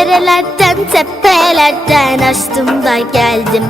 Derelerden tepelerden açtım da geldim.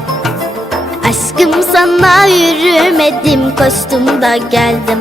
Aşkım sana yürümedim koştum da geldim.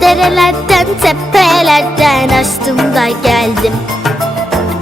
Derelerden tepelerden açtım da geldim.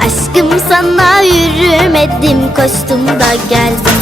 Aşkım sana yürümedim koştum da geldim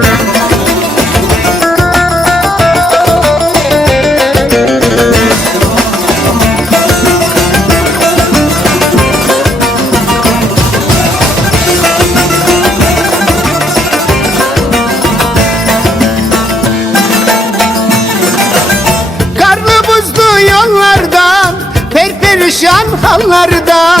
Perperişan hallardan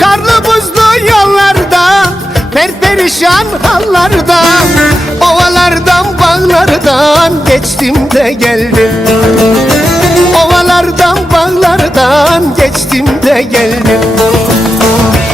Karlı buzlu yollardan Perperişan hallardan Ovalardan bağlardan Geçtim de geldim. Ovalardan bağlardan Geçtim de geldim.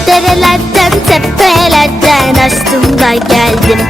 Derelerden tepelerden açtım da geldim.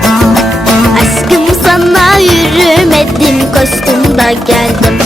Aşkım sana yürümedim koştum da geldim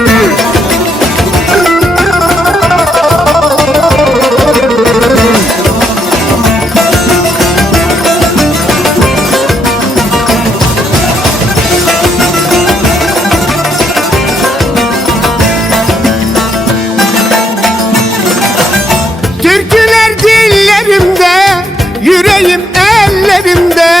ellerimde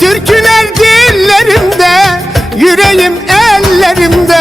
Türküler dillerimde, yüreğim ellerimde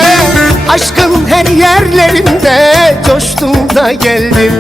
Aşkın her yerlerimde, coştum da geldim.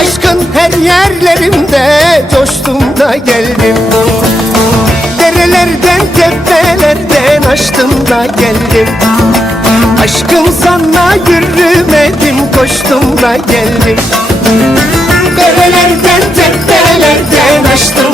Aşkın her yerlerimde, coştum da geldim. Derelerden, tepelerden açtım da geldim. Aşkım sana yürümedim koştum da geldim. Derelerden tepelerden açtım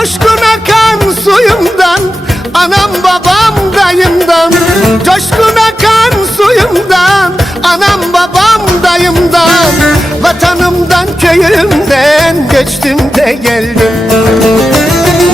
Coşkun akan suyumdan Anam babam dayımdan. Coşkun akan suyumdan Anam babam dayımdan. Vatanımdan köyümden Göçtüm de geldim.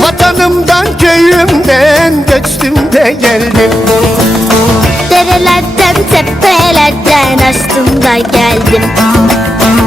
Vatanımdan köyümden Göçtüm de geldim. Derelerden tepelerden açtım da geldim.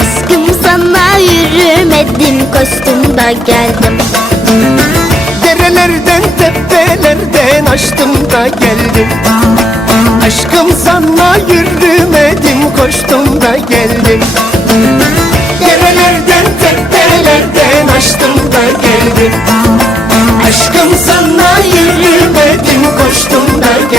Aşkım sana yürümedim koştum da geldim Derelerden tepelerden açtım da geldim Aşkım sana yürümedim koştum da geldim